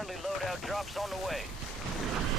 Friendly loadout drops on the way.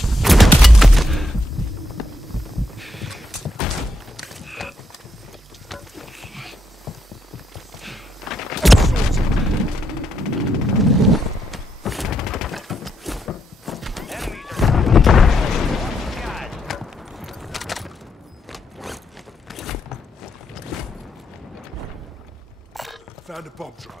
and a bomb drone.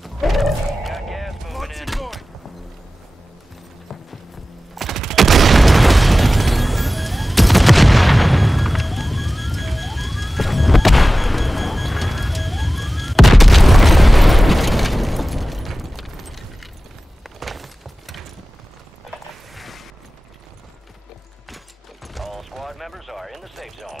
members are in the safe zone.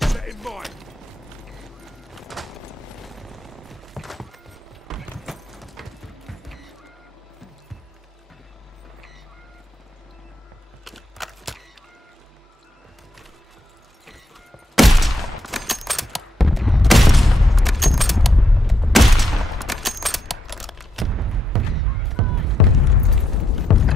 Save mine!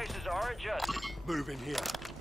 prices are adjusted. Move in here.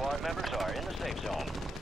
Squad members are in the safe zone.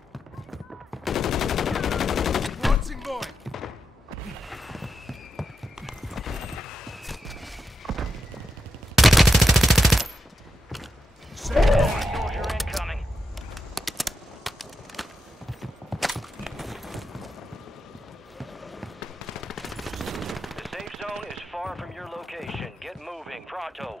pronto.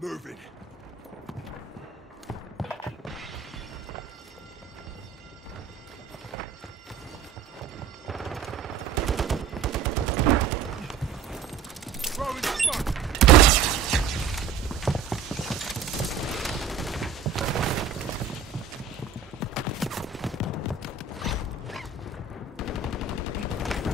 Moving.